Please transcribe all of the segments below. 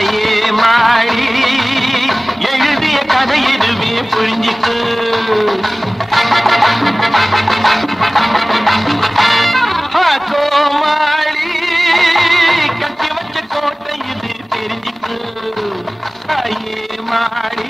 தாயே மாறி எழுதிய கதை இதுவே புரிஞ்சுக்கு கோமாளி கட்டி வச்ச கோட்டை இது தெரிஞ்சுக்கு. தாயே மாடி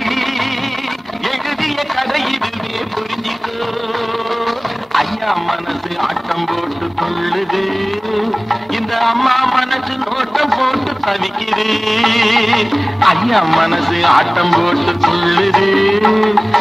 எழுதிய கதை இதுவே புரிஞ்சுக்கு. ஐயா மனசு ஆட்டம் போட்டு கொள்ளுது. இந்த அம்மா மனசு நோட்டம் போட்டு தவிக்குது. ஐயா மனசு ஆட்டம் போட்டு கொள்ளுது.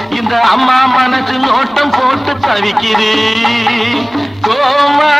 இந்த அம்மா மனசு நோட்டம் போட்டு தவிக்குது. கோமா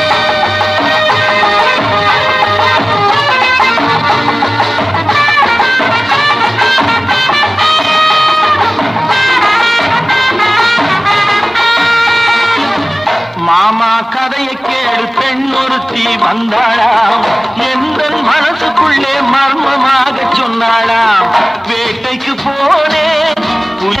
ஒருத்தி வந்தாளாம். எந்த மனசுக்குள்ளே மர்மமாக சொன்னாளாம். வேட்டைக்கு போனேன் புய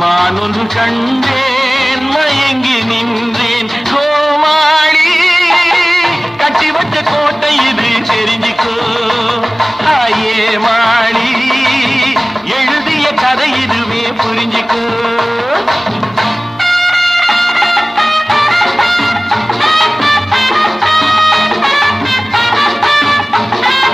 மானொன்று கண்டேன். மயங்கி நின்று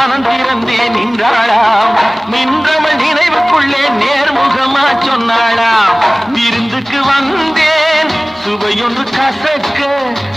பாரு திறந்தே நின்றாளாம். நின்றவள் நினைவுக்குள்ளே நேர்முகமா சொன்னாளாம். விருந்துக்கு வந்தேன் சுவையொன்று கசக்க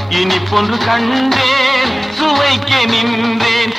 இனிப்பொன்று கண்டேன் சுவைக்க நின்றேன்.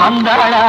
வந்தாளா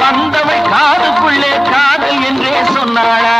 வந்தவள் காதுக்குள்ளே காதல் என்றே சொன்னாளா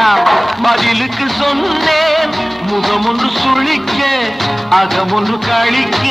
பதிலுக்கு சொன்னேன் முகமொன்று சுழிக்க அகமொன்று கழிக்க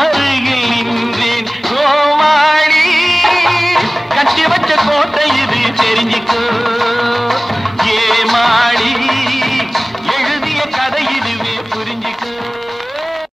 அருகில்